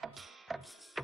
for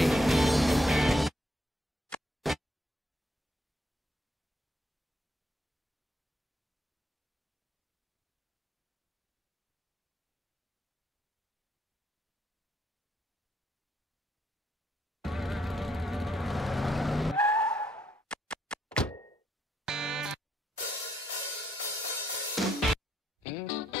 Mm-hmm.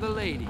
The lady.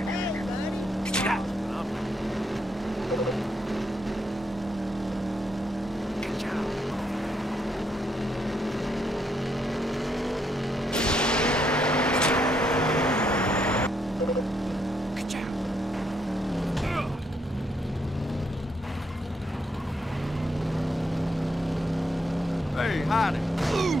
body. Ooh!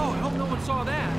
Oh, no one saw that.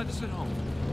find us at home.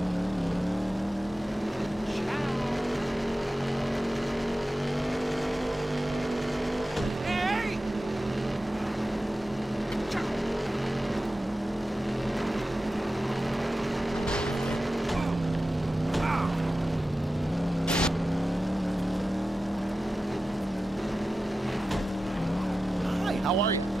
How are you?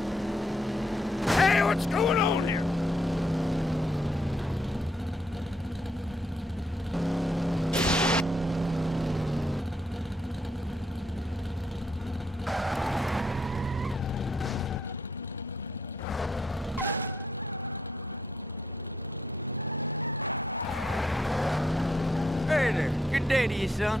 Son.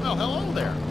Well, hello there.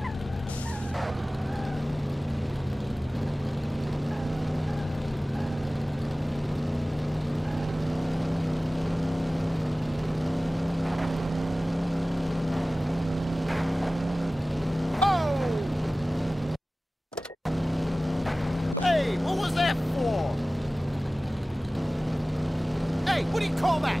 call that?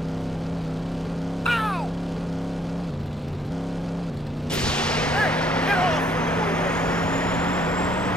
Ow! Hey, get off!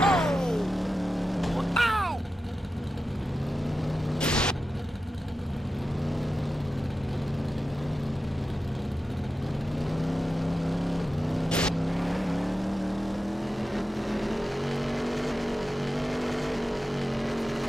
Oh! Ow!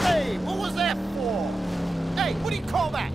Hey, what was that for? Hey, what do you call that?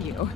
you.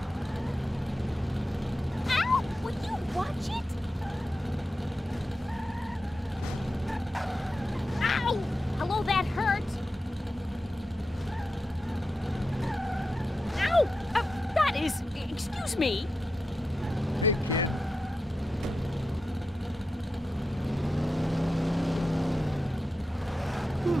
Hey.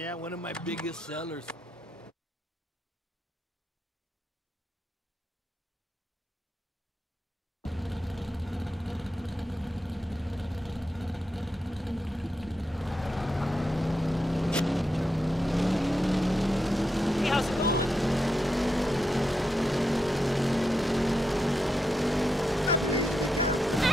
Yeah, one of my biggest sellers.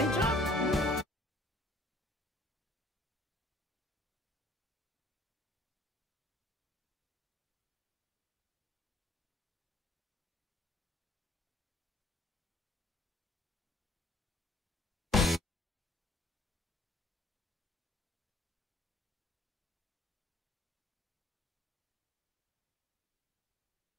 Need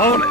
on it.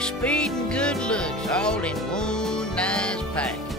speed, and good looks all in one nice package.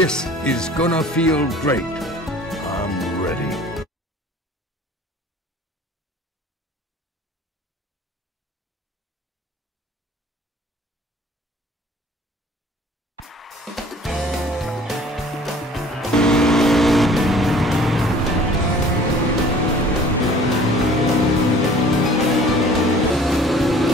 This is gonna feel great.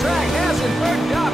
Track hasn't hurt Doc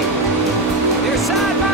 the. They're side by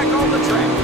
back on the track.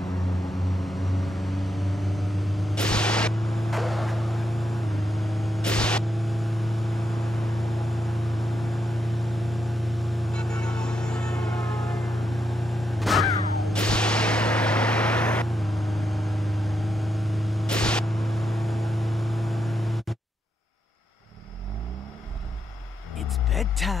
Bedtime.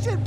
Watch it!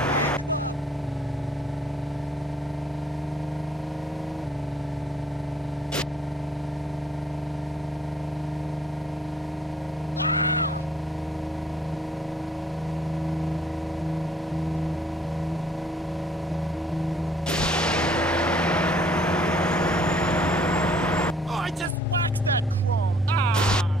Oh, I just waxed that chrome. Ah!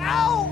Ow!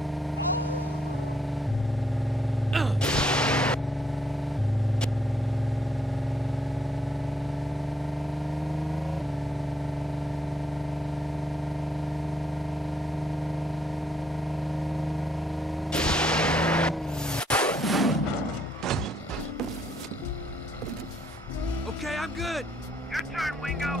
Okay, I'm good. Your turn, Wingo.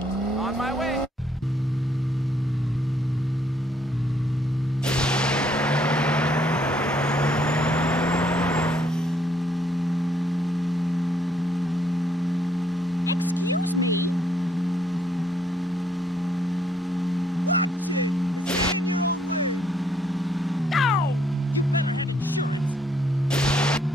On my way.